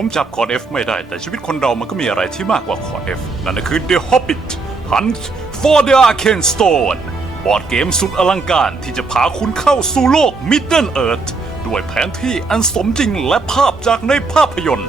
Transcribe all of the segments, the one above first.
ผมจับคอร์ด F ไม่ได้ แต่ชีวิตคนเรามันก็มีอะไรที่มากกว่าคอร์ด F นั่นก็คือ The Hobbit Hunt for the Arcane Stone บอร์ดเกมสุดอลังการที่จะพาคุณเข้าสู่โลก Middle Earth ด้วยแผนที่อันสมจริงและภาพจากในภาพยนตร์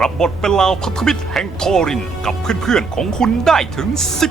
รับบทเป็นลาวพันธมิตรแห่งทอรินกับเพื่อนๆของคุณได้ถึง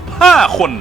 15 คน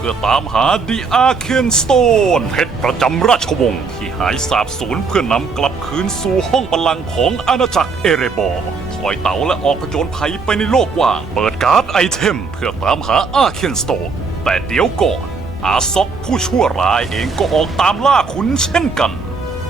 พื่อตามหา The Arcane Stone เพชรประจำราชวงศ์ที่หายสาบสูญเพื่อนำกลับคืนสู่ห้องบัลลังก์ของอาณาจักรเอเรบอร์ถอยเต๋าและออกผจญภัยไปในโลกว่าง เปิดการ์ดไอเทม เพื่อตามหา Arcane Stone แต่เดี๋ยวก่อนอาซอกผู้ชั่วร้ายเองก็ออกตามล่าคุณเช่นกัน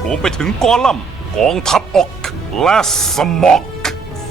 รวมไปถึงกอลัมกองทัพออกและสมอก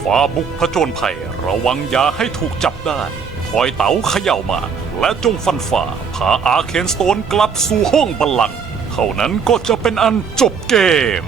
ฟ้าบุกผจญภัยระวังอย่าให้ถูกจับได้ คอยเต๋าเขย่ามา และจงฟันฝ่าพาอาเคนสโตนกลับสู่ห้องบัลลังก์เท่านั้นก็จะเป็นอันจบเกม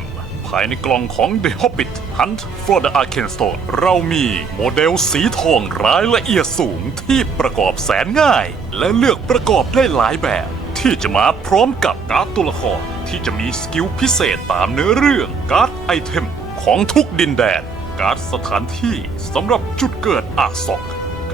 ภายในกล่องของ The Hobbit Hunt for the Arcane Stone เรามีโมเดลสีทองรายละเอียดสูงที่ประกอบแสนง่าย และเลือกประกอบได้หลายแบบ ที่จะมาพร้อมกับการ์ดตัวละครที่จะมีสกิลพิเศษตามเนื้อเรื่องการ์ดไอเทมของทุกดินแดน การ์ดสถานที่สำหรับจุดเกิดอาซอก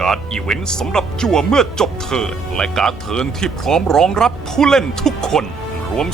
การ์ดอีเวนต์สำหรับจั่วเมื่อจบเทิร์นและการ์ดเทิร์นที่พร้อมรองรับผู้เล่นทุกคน รวม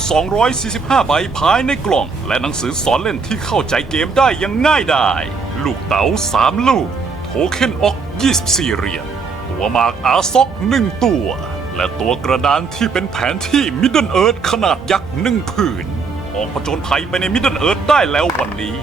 245 ใบภายในกล่อง และหนังสือสอนเล่นที่เข้าใจเกมได้อย่างง่ายดายลูกเต๋า3 ลูก โทเค็นออก 24 เหรียญตัวหมากอาซอก 1 ตัว และตัวกระดานที่เป็นแผนที่ Middle Earth ขนาดยักษ์หนึ่งผืน ออกผจญภัยไปใน Middle Earth ได้แล้ววันนี้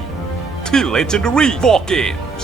ที่ Legendary War Games